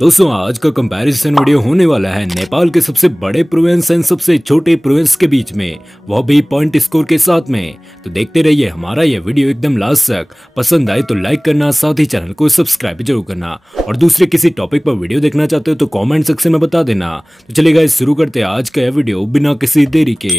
दोस्तों, आज का कंपैरिजन वीडियो होने वाला है नेपाल के सबसे बड़े प्रोविंस एंड सबसे छोटे प्रोविंस के बीच में। वो भी पॉइंट स्कोर के साथ में। तो देखते रहिए हमारा ये वीडियो एकदम लास्ट तक पसंद आए तो लाइक करना, साथ ही चैनल को सब्सक्राइब ज़रूर करना। और दूसरे किसी टॉपिक पर वीडियो देखना चाहते हो तो कॉमेंट सेक्शन में बता देना। तो चलेगा शुरू करते आज का यह वीडियो बिना किसी देरी के।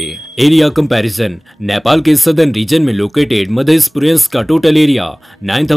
एरिया कंपेरिजन नेपाल के सदर्न रीजन में लोकेटेड मध्य प्रोविंस का total area nine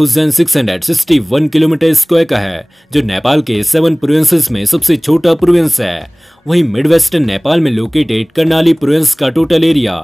kilometre square का है, जो नेपाल के सेवन प्रोविंसेस में सबसे छोटा प्रोविंस है। वहीं मिड वेस्टर्न नेपाल में लोकेटेड करनाली प्रोविंस का टोटल एरिया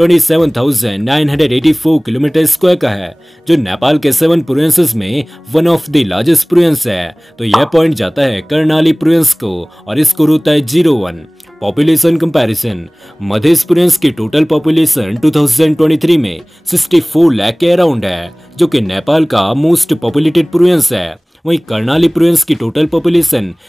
27,984 किलोमीटर स्क्वायर का है जो नेपाल के सेवन प्रोविंसेस में one of the largest province है। तो यह पॉइंट जाता है करनाली प्रोविंस को और इसको रोता है zero one population comparison Madhya province की टोटल पॉपुलेशन 2023 में 64 लाख के अराउंड है जो कि नेपाल का मोस्ट पॉपुलेटेड प्रोविंस है। वहीं कर्नाली प्रोविंस की टोटल पॉपुलेशन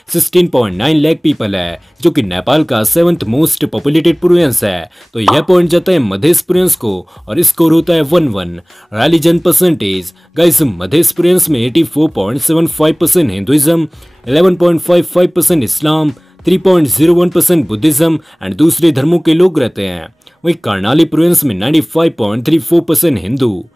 16.9 लाख पीपल है, जो कि नेपाल का सेवंथ मोस्ट पॉपुलेटेड प्रोविंस है। तो यह पॉइंट जाता है मध्य प्रोविंस को, और स्कोर होता है one one religion percentage guys Madhya province में 84.75 percent Hinduism 11.55 percent Islam 3.01 percent Buddhism and दूसरे धर्मों के लोग रहते हैं। वहीं कर्नाली प्रोविंस में 95.34 percent Hindu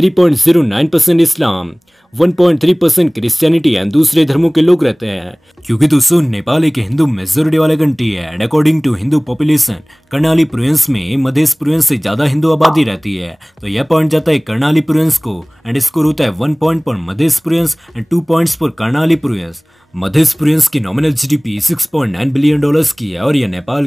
3.09 percent Islam 1.3 percent Christianity and दूसरे धर्मों के लोग रहते हैं। क्योंकि दोस्तों, नेपाल एक हिंदू मेजोरिटी वाला कंट्री है and according to Hindu population Karnali province में मध्य प्रोविंस से ज़्यादा हिंदू आबादी रहती है। तो यह पॉइंट जाता है कर्नाली प्रोविंस को एंड स्कोर होता है वन पॉइंट पर Madhya province and two points पर कर्नाली प्रोविंस मध्य प्रोविंस की नॉमिनल जीडीपी 6.9 बिलियन डॉलर्स की है और यह नेपाल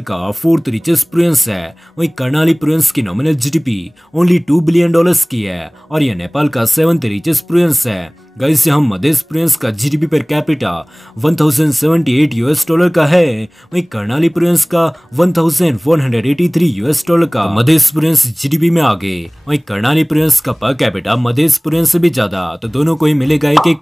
का फोर्थ रिचेस्ट प्रोविंस है। वहीं कर्नाली प्रोविंस की nominal GDP only 2 billion dollars की है और यह नेपाल का सेवंथ रिचेस्ट प्रोविंस है। गाइस यहाँ मध्य प्रोविंस का GDP per capita 1078 US dollar का है। वहीं कर्नाली प्रोविंस का 1183 यूएस डॉलर का मध्य प्रोविंस जीडीपी में आगे। वहीं कर्नाली प्रोविंस का पर कैपिटा मध्य प्रोविंस से भी ज़्यादा। तो दोनों को ही मिलेगा एक एक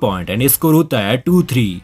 पॉइंट एंड स्कोर होता है two three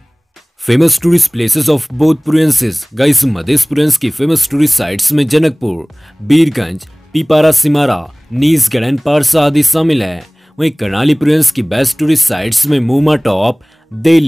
famous tourist places of both provinces guys Madhya province की फ़ेमस टूरिस्ट साइट्स में जनकपुर, बीरगंज, पीपारा, सिमारा। नीसगढ़ एंड पारसा आदि शामिल है। वहीं करनाली प्रोविंस की बेस्ट टूरिस्ट साइट्स में मूमा टॉप दे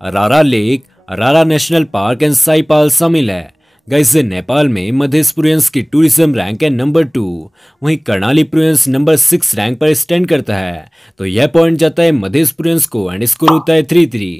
रारा लेक रारा नेशनल पार्क एंड साईपाल शामिल है। गाइस नेपाल में मध्य प्रोविंस की टूरिज़्म रैंक है नंबर टू वहीं Karnali province number six rank पर स्टैंड करता है। तो यह पॉइंट जाता है मध्य प्रोविंस को एंड स्कोर होता है थ्री थ्री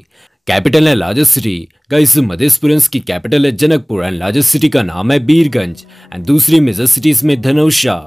कैपिटल है largest city guys Madhya province की कैपिटल है जनकपुर एंड लार्जेस्ट सिटी का नाम है बीरगंज। एंड दूसरी मेजर सिटीज़ में धनौषा।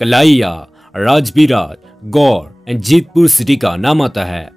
कलाइया राजबीराज गौर एंड जीतपुर सिटी का नाम आता है।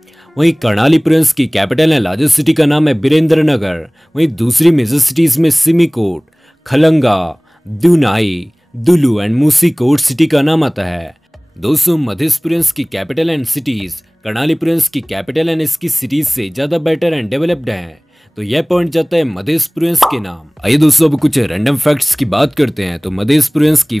वहीं कर्णाली प्रोविंस की कैपिटल है लार्जेस्ट सिटी का नाम है बीरेंद्र नगर वहीं दूसरी मेजर सिटीज़ में सिमीकोट, खलंगा, दुनाई, दुलू एंड मूसीकोट सिटी का नाम आता है। दोस्तों मध्य प्रोविंस की capital and cities, Karnali province की कैपिटल एंड इसकी सिटीज़ से ज़्यादा बेटर एंड डेवलप्ड हैं। तो यह पॉइंट जाता है मध्य प्रोविंस के नाम। आइए दोस्तों, अब कुछ रैंडम फैक्ट्स की बात करते हैं। तो मध्य प्रोविंस की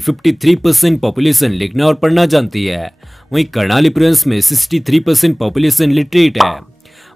53 परसेंट पॉपुलेशन लिखना और पढ़ना जानती है। वहीं कर्नाली प्रोविंस में 63 परसेंट पॉपुलेशन लिटरेट है।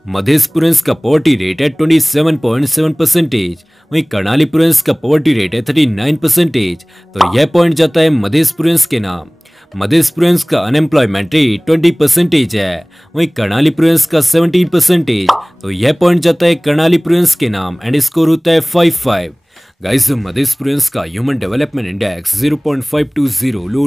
मध्य प्रोविंस का पॉवर्टी रेट है 27.7 परसेंटेज वहीं कर्नाली प्रोविंस का पॉवर्टी रेट है 39 परसेंटेज तो यह पॉइंट जाता है मध्य प्रोविंस के नाम। मध्य प्रोविंस का अनएम्प्लॉयमेंट रेट ट्वेंटी परसेंटेज है। वहीं कर्नाली प्रोविंस का सेवनटीन परसेंटेज तो यह पॉइंट जाता है कर्नाली प्रोविंस के नाम एंड स्कोर होता है five five guys Madhya province का human development index 0.520 low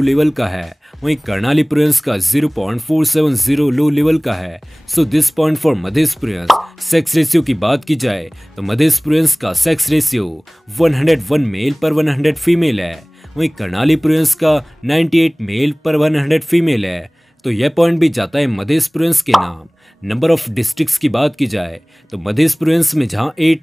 level का है। वहीं कर्नाली प्रोविंस का 0.470 लो लेवल का है। So this point for Madhya province sex ratio की बात की जाए तो मध्य प्रोविंस का सेक्स रेशियो 101 मेल पर 100 फीमेल है। वहीं कर्णाली प्रोविंस का 98 मेल पर 100 फीमेल है। तो यह पॉइंट भी जाता है मध्य प्रोविंस के नाम। नंबर ऑफ़ डिस्ट्रिक्ट्स की बात की जाए तो मध्य प्रोविंस में जहाँ एट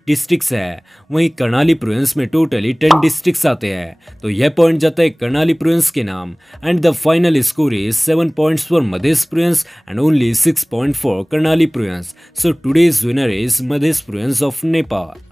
डिस्ट्रिक्ट्स है, वहीं कर्णाली प्रोविंस में टोटली टेन डिस्ट्रिक्ट्स आते हैं। तो यह पॉइंट जाता है कर्नाली प्रोविंस के नाम। And the final score is seven points for Madhya province and only six point for Karnali province. So today's winner is Madhya province of Nepal